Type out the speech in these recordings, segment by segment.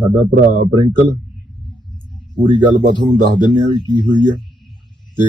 ਸਾਡਾ ਭਰਾ ਪ੍ਰਿੰਕਲ, ਪੂਰੀ ਗੱਲਬਾਤ ਤੁਹਾਨੂੰ ਦੱਸ ਦਿੰਨੇ ਆ ਵੀ ਕੀ ਹੋਈ ਹੈ। ਤੇ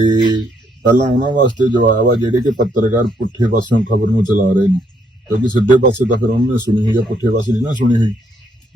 ਪਹਿਲਾਂ ਉਹਨਾਂ ਵਾਸਤੇ ਜਵਾਬ ਆ ਜਿਹੜੇ ਕਿ ਪੱਤਰਕਾਰ ਪੁੱਠੇ ਪਾਸਿਓਂ ਖਬਰ ਨੂੰ ਚਲਾ ਰਹੇ ਨੇ। ਕਿਉਂਕਿ ਸਿੱਧੇ ਪਾਸੇ ਤਾਂ ਫਿਰ ਉਹਨਾਂ ਨੇ ਸੁਣੀ ਹੋਈ ਆ, ਪੁੱਠੇ ਪਾਸੇ ਨਹੀਂ ਨਾ ਸੁਣੀ ਹੋਈ।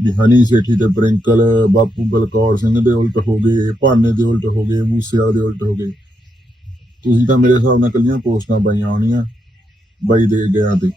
ਵੀ ਹਨੀ ਸੇਠੀ ਤੇ ਪ੍ਰਿੰਕਲ, ਬਾਪੂ ਬਲਕੌਰ ਸਿੰਘ ਦੇ ਉਲਟ ਹੋ ਗਏ, ਭਾਨੇ ਦੇ ਉਲਟ ਹੋ ਗਏ ਮੂਸੇ ਦੇ ਉਲਟ ਹੋ ਗਏ। ਤੁਸੀਂ ਤਾਂ ਮੇਰੇ ਹਿਸਾਬ ਨਾਲ ਕੱਲੀਆਂ ਪੋਸਟਾਂ ਪਾਈਆਂ ਹੋਣੀਆਂ, ਬਾਈ ਦੇ ਗਿਆ ਤੇ।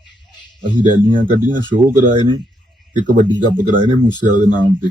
ਅਸੀਂ ਰੈਲੀਆਂ ਕੱਢੀਆਂ, ਸ਼ੋਅ ਕਰਾਏ ਨੇ। ਤੇ ਕਬੱਡੀ ਕੱਪ ਕਰਾਏ ਨੇ ਮੂਸੇ ਵਾਲੇ ਦੇ ਨਾਮ ਤੇ।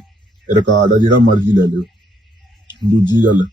ਰਿਕਾਰਡ ਆ, ਜਿਹੜਾ ਮਰਜ਼ੀ ਲੈ ਲਿਓ। ਦੂਜੀ ਗੱਲ,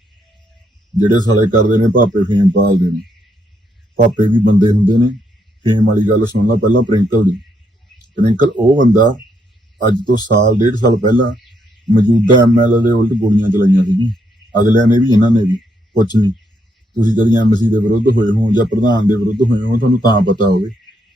ਜਿਹੜੇ ਸਾਲੇ ਕਰਦੇ ਨੇ ਭਾਪੇ ਫੇਮ ਪਾਲਦੇ ਨੇ। ਭਾਪੇ ਵੀ ਬੰਦੇ ਹੁੰਦੇ ਨੇ। ਫੇਮ ਵਾਲੀ ਗੱਲ ਸੁਣ ਲੈ ਪਹਿਲਾਂ ਪ੍ਰਿੰਕਲ ਦੀ। ਪ੍ਰਿੰਕਲ ਉਹ ਬੰਦਾ ਅੱਜ ਤੋਂ ਸਾਲ, ਡੇਢ ਸਾਲ ਪਹਿਲਾਂ ਮੌਜੂਦਾ ਐਮਐਲਏ ਦੇ ਉਲਟ ਗੋਲੀਆਂ ਚਲਾਈਆਂ ਸੀਗੀਆਂ। ਅਗਲਿਆਂ ਨੇ ਵੀ, ਇਹਨਾਂ ਨੇ ਵੀ। ਕੁਛ ਨਹੀਂ ਤੁਸੀਂ ਕਦੀ ਐਮਸੀ ਦੇ ਵਿਰੁੱਧ ਹੋਏ ਹੋ ਜਾਂ ਪ੍ਰਧਾਨ ਦੇ ਵਿਰੁੱਧ ਹੋਏ ਹੋ? ਤੁਹਾਨੂੰ ਤਾਂ ਪਤਾ ਹੋਵੇ।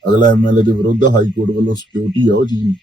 ਅਗਲਾ ਐਮਐਲਏ ਦੇ ਵਿਰੁੱਧ ਹਾਈ ਕੋਰਟ ਵੱਲੋਂ ਸਿਕਿਉਰਿਟੀ ਆ ਉਹ ਚੀਜ਼।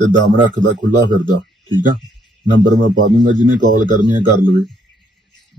ਤੇ ਦਮ ਰੱਖਦਾ ਖੁੱਲਾ ਫਿਰਦਾ, ਠੀਕ ਆ? ਨੰਬਰ ਮੈਂ ਪਾ ਦੂੰਗਾ, ਜਿਹਨੇ ਕਾਲ ਕਰਨੀ ਹੈ ਕਰ ਲਵੇ।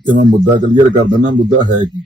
ਤੇ ਮੈਂ ਮੁੱਦਾ ਕਲੀਅਰ ਕਰ ਦਿੰਦਾ, ਮੁੱਦਾ ਹੈ ਕੀ?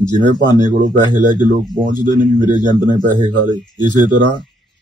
ਜਿਵੇਂ ਭਾਨੇ ਕੋਲੋਂ ਪੈਸੇ ਲੈ ਕੇ ਲੋਕ ਪਹੁੰਚਦੇ ਨੇ ਵੀ ਮੇਰੇ ਏਜੰਟ ਨੇ ਪੈਸੇ ਖਾ ਲਏ, ਇਸੇ ਤਰ੍ਹਾਂ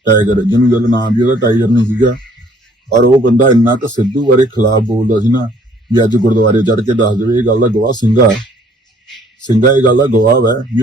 ਟਾਈਗਰ ਜਿਹਨੂੰ ਜਦੋਂ ਨਾਮ ਵੀ ਉਹਦਾ ਟਾਈਗਰ ਨਹੀਂ ਸੀਗਾ, ਔਰ ਉਹ ਬੰਦਾ ਇੰਨਾ ਕੁ ਸਿੱਧੂ ਬਾਰੇ ਖਿਲਾਫ ਬੋਲਦਾ ਸੀ ਨਾ, ਵੀ ਅੱਜ ਗੁਰਦੁਆਰੇ ਚੜ ਕੇ ਦੱਸ ਦੇਵੇ, ਇਹ ਗੱਲ ਦਾ ਗਵਾਹ ਸਿੰਘਾ ਸਿੰਘਾ ਇਹ ਗੱਲ ਦਾ ਗਵਾਹ ਹੈ ਵੀ